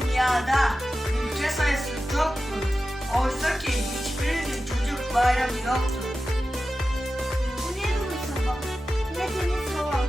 dünyada ülke sayısı çoktur. Oysa ki hiçbirinin çocuk bayramı yoktur. Bu ne duru sabah, ne temiz hava.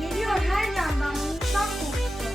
Geliyor her yandan nisan kokusu.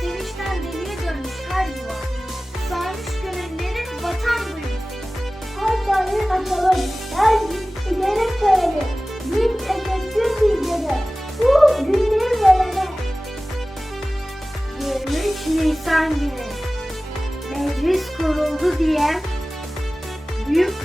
Sevinçten deliye dönmüş her yuva. Sarmış gönülleri vatan duygusu. Her tane açalım, her gidelim söyleyelim. Büyük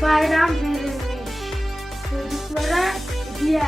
bayram verilmiş. Çocuklara hediye.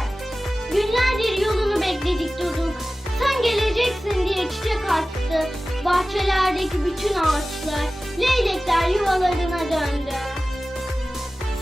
Günlerdir yolunu bekledik durduk. Sen geleceksin diye çiçek açtı. Bahçelerdeki bütün ağaçlar, leylekler yuvalarına döndü.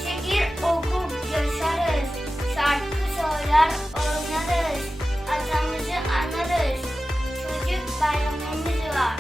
Şiir okur yaşarız, şarkı söyler oynarız, atamızı anarız, çocuk bayramımız var.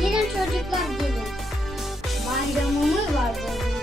Gelin çocuklar gelin. Bayramımız var bugün.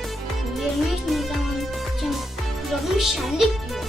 23 Nisan için kuralım şenlik diyor.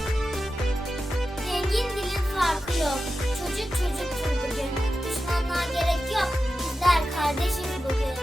Zengin dilin farkı yok, çocuk çocuktur bugün. Düşmanlığa gerek yok, bizler kardeşiz bugün.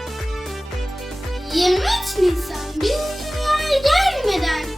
23 Nisan bizim dünyaya gelmeden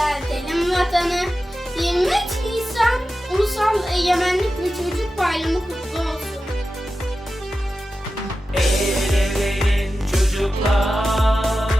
Yükseltelim vatanı. 23 Nisan Ulusal Egemenlik ve Çocuk Bayramı kutlu olsun. El eleyin çocuklar.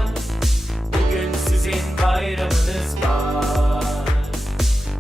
Bugün sizin bayramınız var.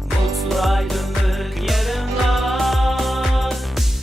Mutlu aydınlık yarınlar.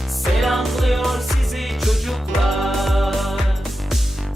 Selamlıyor sizi çocuklar.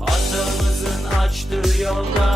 Atamızın açtığı yoldan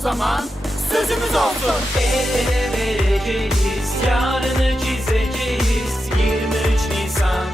zaman sözümüz olsun. El ele vereceğiz Yarını çizeceğiz. 23 Nisan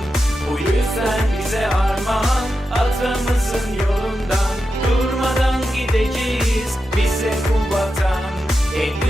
Bu yüzden bize armağan Atamızın yolundan Durmadan gideceğiz. Bize bu vatan En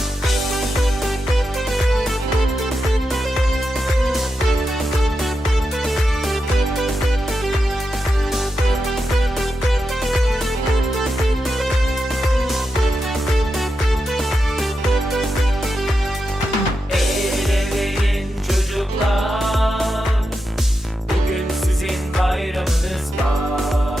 bayramınız var.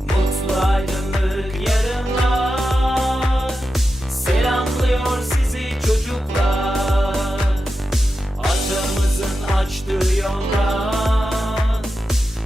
Mutlu aydınlık yarınlar. Selamlıyor sizi çocuklar. Atamızın açtığı yoldan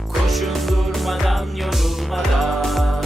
Koşun durmadan yorulmadan.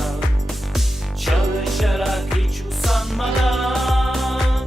Çalışarak hiç usanmadan.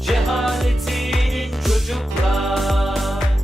Cehaletin çocuklar.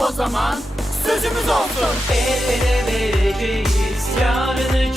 O zaman sözümüz olsun El ele vereceğiz Yarını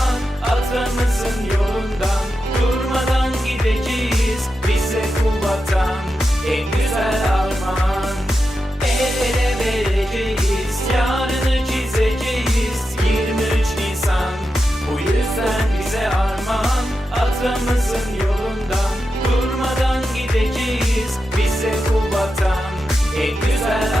Take me